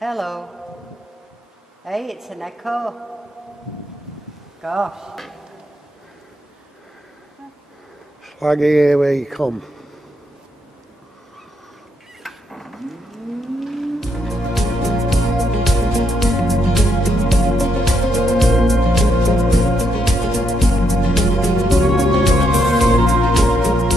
Hello. Hey, it's an echo. Gosh. Slaggy, here we come.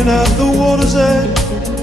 Waiting at the water's edge,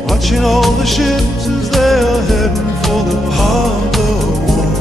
watching all the ships as they are heading for the harbor wall.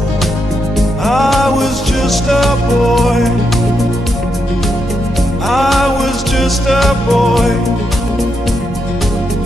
I was just a boy. I was just a boy,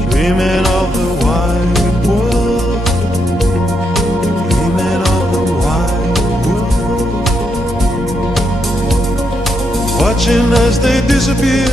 dreaming of the wide world. Dreaming of the wide world. Watching as they disappear,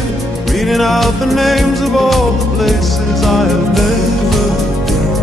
reading out the names of all the places I have never been.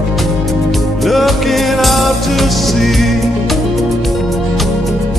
Looking out to sea,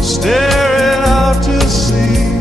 staring out to sea,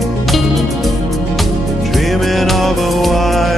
dreaming of a wide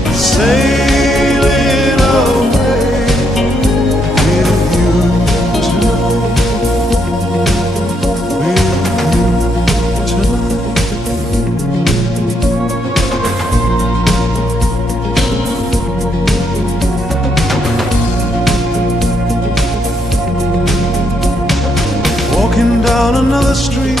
down another street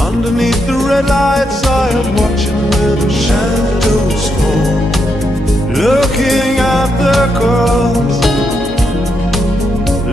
underneath the red lights, I am watching where the shadows fall. Looking at the girls,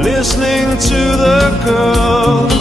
listening to the girls,